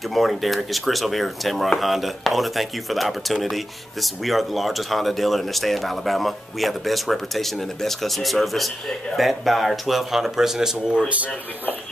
Good morning, Derrick. It's Chris over here at Tameron Honda. I want to thank you for the opportunity. This we are the largest Honda dealer in the state of Alabama. We have the best reputation and the best customer service, backed by our 12 Honda President's Awards,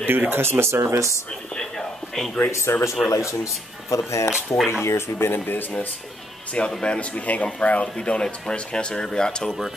due to customer service and great service relations. For the past 40 years, we've been in business. See all the banners we hang. I'm proud. We donate to breast cancer every October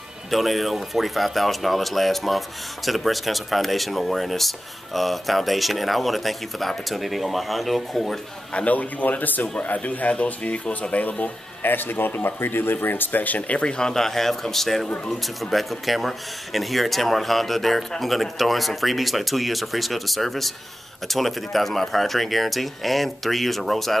donated over $45,000 last month to the Breast Cancer Foundation Awareness uh, Foundation. And I want to thank you for the opportunity on my Honda Accord. I know you wanted a silver. I do have those vehicles available. Actually going through my pre-delivery inspection. Every Honda I have comes standard with Bluetooth and backup camera. And here at Tameron Honda, Derrick, I'm going to throw in some freebies like two years of free scheduled service a 250,000 mile powertrain guarantee, and three years of roadside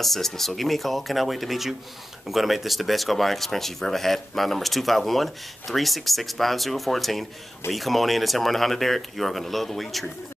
assistance. So give me a call. Can I wait to meet you? I'm going to make this the best car buying experience you've ever had. My number is 251 366 5014. When you come on in to Tameron Honda Derrick, you are going to love the way you treat